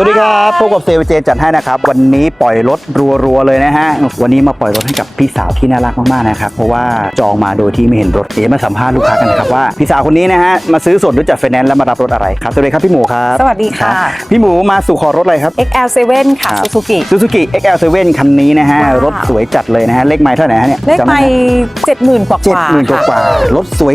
สวัสดีครับพบกับเซลลเจนจัดให้นะครับ วันนี้ปล่อยรถรัวๆเลยนะฮะ วันนี้มาปล่อยรถให้กับพี่สาวที่น่ารักมากๆนะครับ เพราะว่าจองมาโดยที่ไม่เห็นรถเดี๋ยวมาสัมภาษณ์ลูกค้ากันนะครับว่าพี่สาวคนนี้นะฮะมาซื้อสดหรือจัดไฟแนนซ์แล้วมารับรถอะไรครับสวัสดีครับพี่หมูครับสวัสดีค่ะรับพี่หมูมาสู่ขอรถอะไรครับ XL7 ค่ะซูซูกิซูซูกิ XL7 คันนี้นะฮะว้าวรถสวยจัดเลยนะฮะเลขไม้เท่าไหร่ฮะเนี่ยเลขจำด้ไม่หเจ็ดหมื่นกว่าเจ็ดหมื่นกค่ะว่าๆรถสวย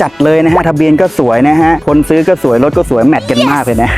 จัดเลยนะฮะทะเบียนก็สวยนะฮะคนซื้อก็สวยรถก็สวยแมทกันมากเลยนะ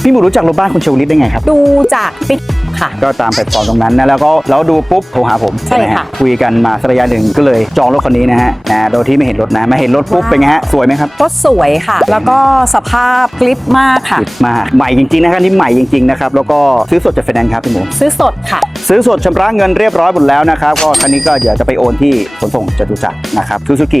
พี่หมูรู้จักรถบ้านคุณชวลิตได้ไงครับ ดูจากติ๊กค่ะ ก็ตามแพลตฟอร์มตรงนั้นนะแล้วก็แล้วดูปุ๊บโทรหาผมใช่ไหมฮค่ะ คุยกันมาสักระยะหนึ่งก็เลยจองรถคันนี้นะฮะนะโดยที่ไม่เห็นรถนะมาเห็นรถปุ๊บว้าวเป็นไงฮะสวยไหมครับรถสวยค่ะ แล้วก็สภาพกลิปมากค่ะสุดมากใหม่จริงๆนะครับนี่ใหม่จริงๆนะครับแล้วก็ซื้อสดจากไฟแนนซ์ครับพี่หมู ซื้อสดค่ะ ซื้อสดชำระเงินเรียบร้อยหมดแล้วนะครับก็คันนี้ก็เดี๋ยวจะไปโอนที่ขนส่งจตุจักรนะครับ Suzuki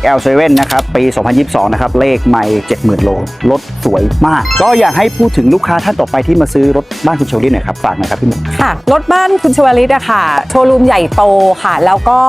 XL7 นะครับปี 2022 นะครับเลขไม่70,000 โลรถสวยมาก ก็อยากให้พูดถึงลูกค้าท่านต่อไปที่มาซื้อรถบ้านคุณโชลี่หน่อยครับฝากหนะครับพี่หมูค่ะรถบ้านคุณชวลิตอะค่ะโชว์รูมใหญ่โตค่ะ แล้วก็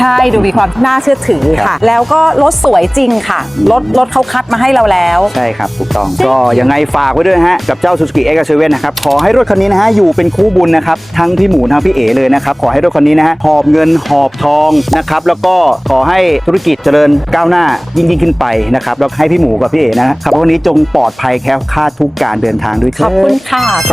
ใช่ดูมีความน่าเชื่อถือครัค่ะบแล้วก็รถสวยจริงค่ะรถรถเขาคัดมาให้เราแล้ว ใช่ครับถูกต้อง ก็ยังไงฝากไว้ด้วยฮะกับเจ้า Suzuki XL7 นะครับขอให้รถคันนี้นะฮะอยู่เป็นคู่บุญนะครับทั้งพี่หมูทั้งพี่เอ๋เลยนะครับ ขอให้รถคันนี้นะฮะหอบเงินหอบทองนะครับ แล้วก็ขอให้ธุรกิจเจริญก้าวหน้ายิ่งยิ่งขึ้นไปนะครับแล้วให้พี่หมูกับพี่เอ๋นะครับวันนี้จงปลอดภัยแคล้วคลาดทุกการเดินทางด้วยเถิด ขอบคุณค่ะค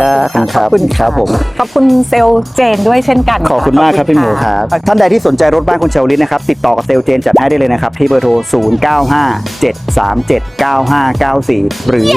รับขอบคุณครัค่ะบผม ขอบคุณเซลลเจนด้วยเช่นกันขอบคุณมากครับพี่หมูครับท่านใดที่สนใจรถบ้านคุณเชลลิตนะครับ ติดต่อกับเซลลเจนจัดให้ได้เลยนะครับ ที่เบอร์โทร 0957379594 หรือ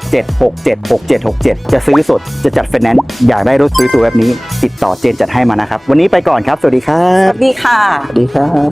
0877676767 จะซื้อสดจะจัดไฟแนนซ์อยากได้รถซื้อตัวแบบนี้ติดต่อเจนจัดให้มานะครับ วันนี้ไปก่อนครับ สวัสดีครัสบ วัสดีค่ะ สวัสดีครับ